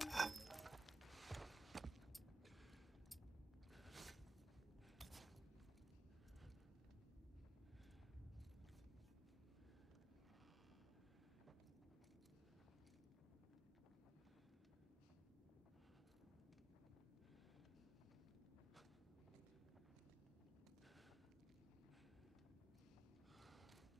you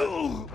No!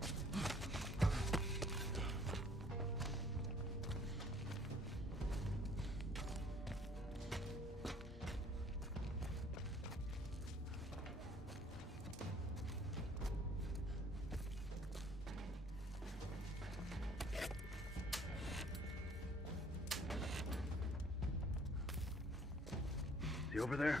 He over there?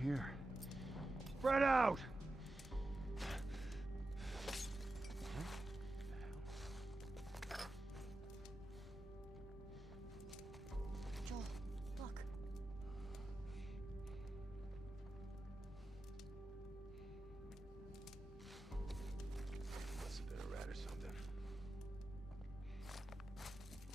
Here. Spread out!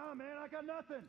Nah, man, I got nothing.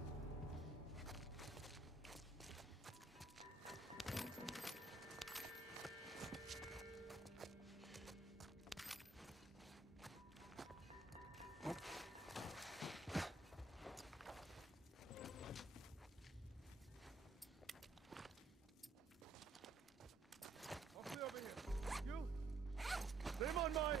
on my end.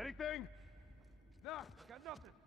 Anything? Nah, got nothing.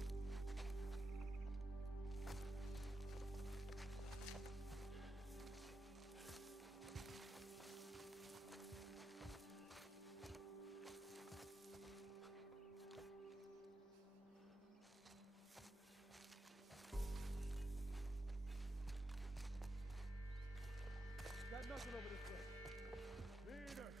Got nothing over this way.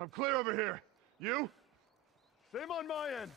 I'm clear over here. You? Same on my end.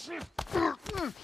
Stay here. Jesus. Jeez. Fuck. We lost one.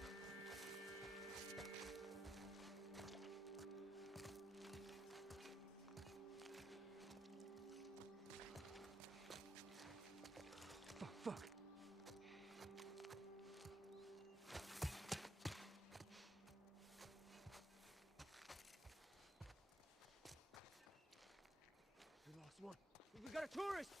We got a tourist!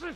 はっ!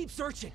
keep searching.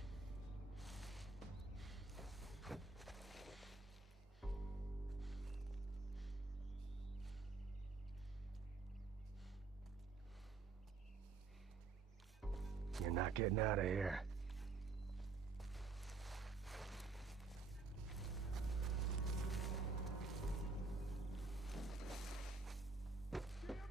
You're not getting out of here.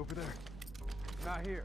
over there? Not here.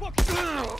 Fuck!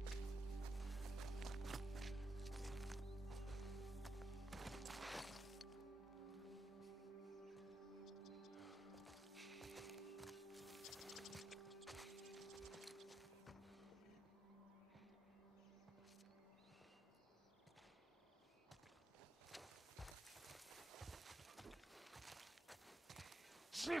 Hey,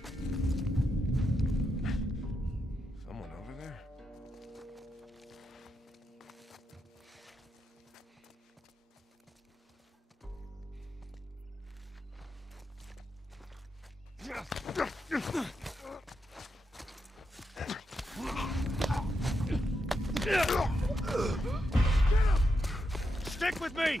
Stick with me!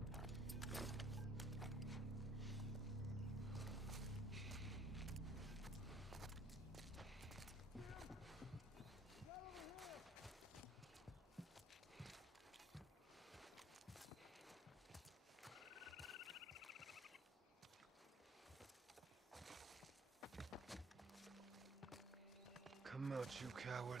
Coward.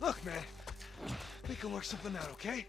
Look, man. We can work something out, okay?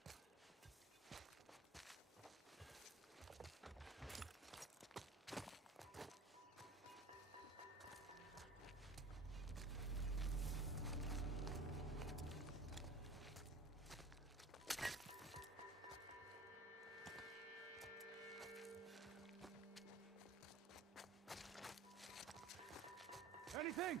Anything?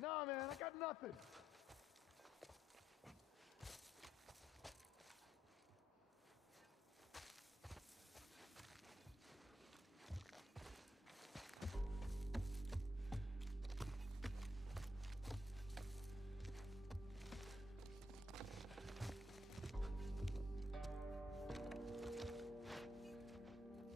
Nah, man, I got nothing.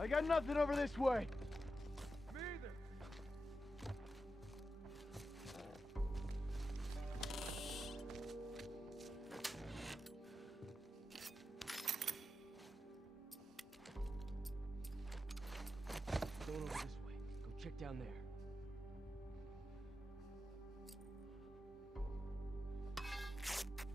I got nothing over this way.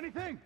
Anything?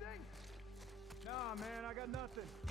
Anything? Nah, man, I got nothing.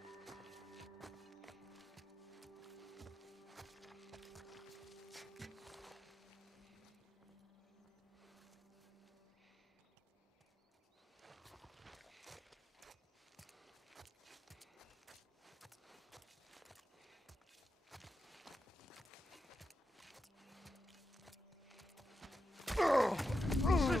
Searching out here. Look over here!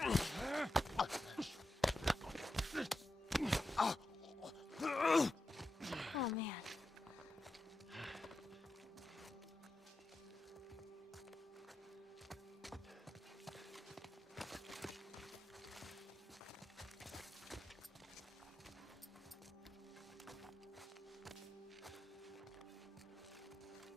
Yeah. Oh man.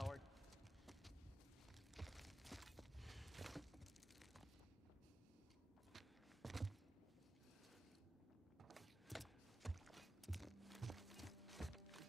Coward.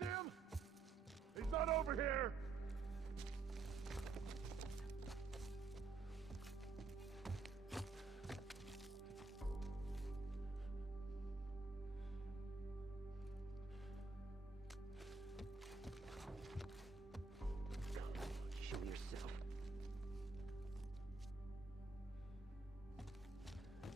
Sim! He's not over here!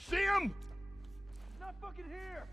You see him? He's not fucking here!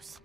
Close.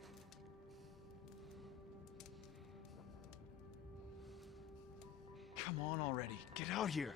Come on already. Get out here.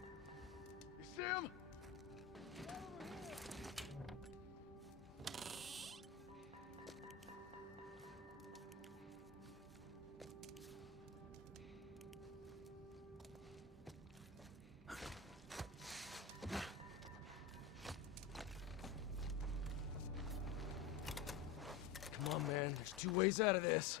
There's two ways out of this.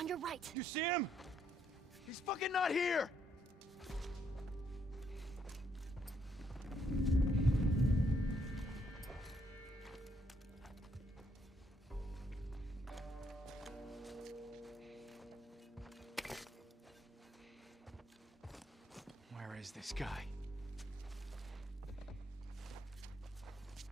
On your right. You see him? He's fucking not here!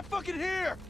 Not fucking here!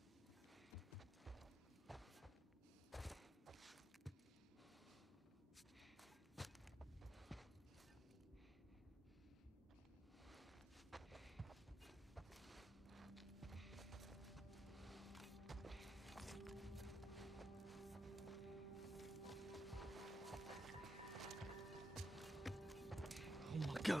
God.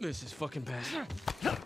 This is fucking bad. I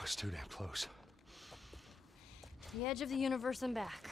was too damn close. The edge of the universe and back.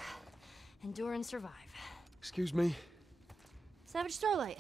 Endure and survive. Excuse me? Savage Starlight.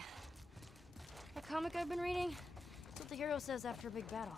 That comic I've been reading? That's what the hero says after a big battle.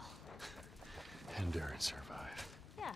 Endure and survive. Yeah.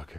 Okay.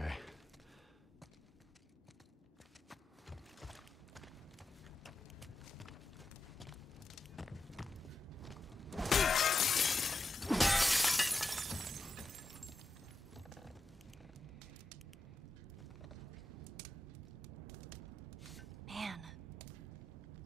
Man.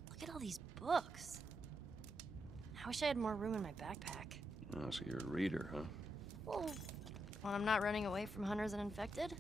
Look at all these books. I had more room in my backpack. Oh, so you're a reader, huh? Well, when I'm not running away from hunters and infected?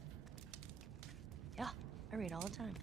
Yeah, I read all the time.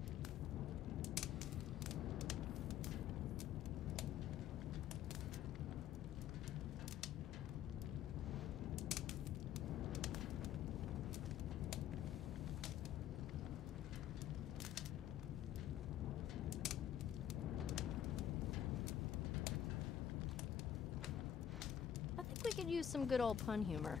Use some good old pun humor.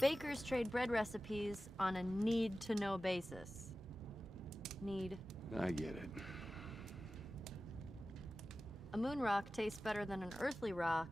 Bakers trade bread recipes on a need to know basis. Need. I get it. A moon rock tastes better than an earthly rock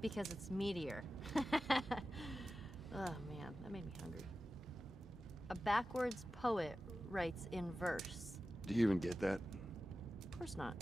because it's meatier. oh man, that made me hungry. A backwards poet writes in verse. Do you even get that? Of course not.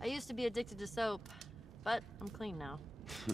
I used to be addicted to soap, but I'm clean now.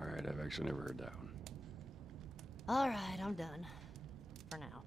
All right, I've actually never heard that one. All right, I'm done. For now.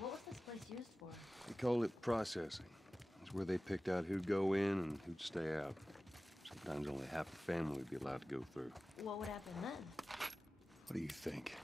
What was this place used for? They call it processing. It's where they picked out who'd go in and who'd stay out. Sometimes only half the family would be allowed to go through. What would happen then? What do you think?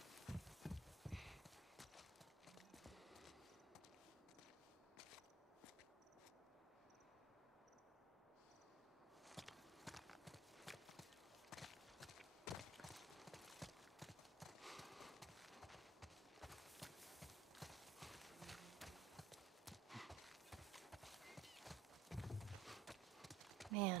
Man,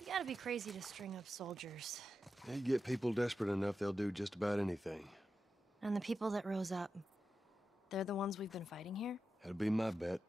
you gotta be crazy to string up soldiers. You get people desperate enough, they'll do just about anything. And the people that rose up, they're the ones we've been fighting here? That'd be my bet.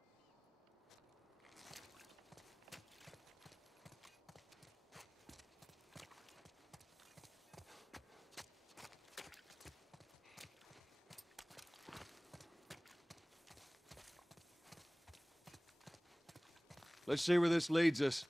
Let's see where this leads us.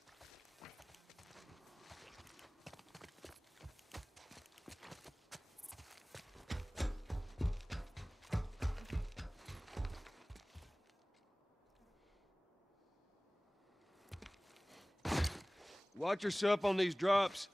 Watch yourself on these drops.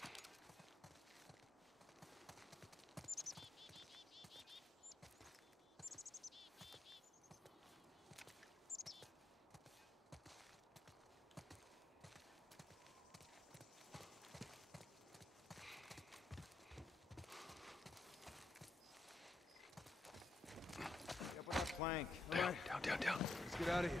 Up with that plank. All Down, right, down, down, down. let's get out of here.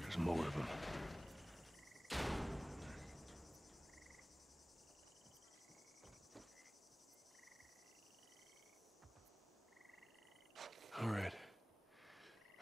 There's more of them. All right.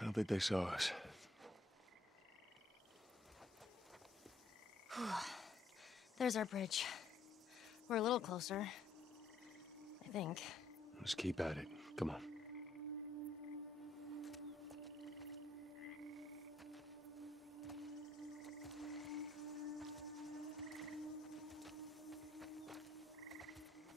I don't think they saw us. There's our bridge. We're a little closer. I think. Let's keep at it. Come on.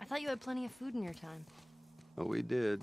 I thought you had plenty of food in your time. Oh, we did.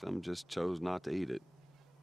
Some just chose not to eat it.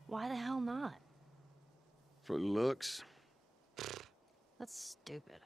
Why the hell not? For looks, That's stupid.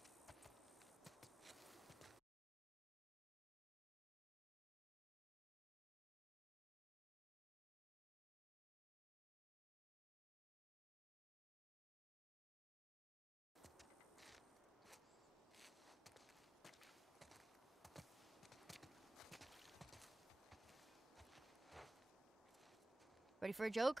Ready for a joke?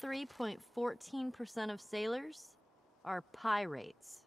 3.14% of sailors are pirates.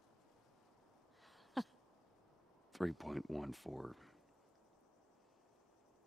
3.14.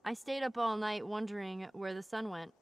I stayed up all night wondering where the sun went.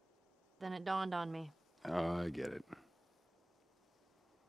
Then it dawned on me. Oh, I get it.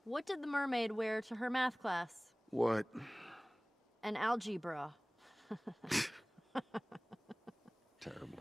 What did the mermaid wear to her math class? What? An algebra. Terrible.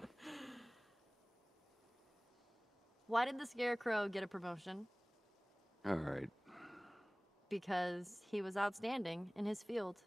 Why did the scarecrow get a promotion? All right. Because he was outstanding in his field.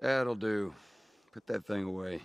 That'll do. Put that thing away.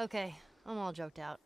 Okay, I'm all joked out.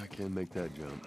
I can't make that jump.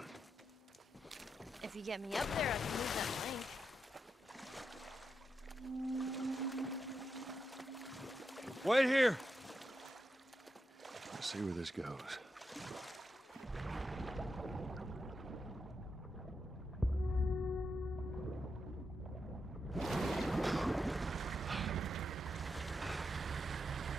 If you get me up there, I can move that plank. Wait here. Let's see where this goes.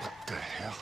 What the hell?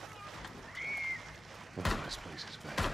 Oh, this place is bad.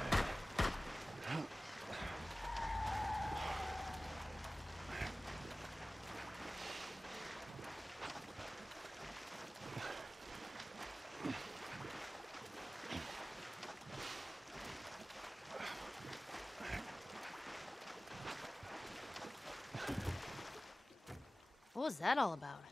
What was that all about?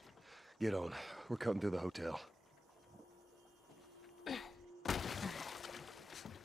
Get on. We're cutting through the hotel.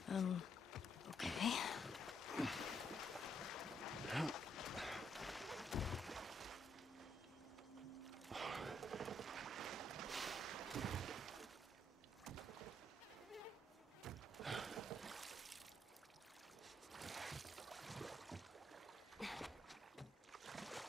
Um, okay.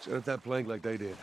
Set up that plank like they did.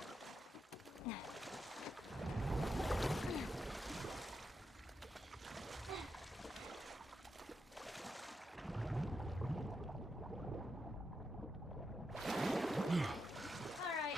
All right.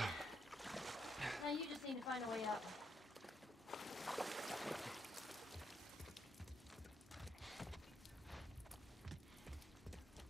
Now you just need to find a way up.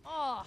Oh,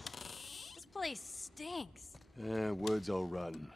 this place stinks. Eh, wood's all rotten.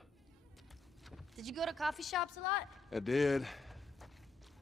Did you go to coffee shops a lot? I did.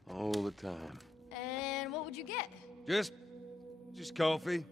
All the time. And what would you get? Just, just coffee.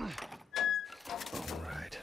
All right.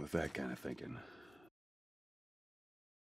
With that kind of thinking,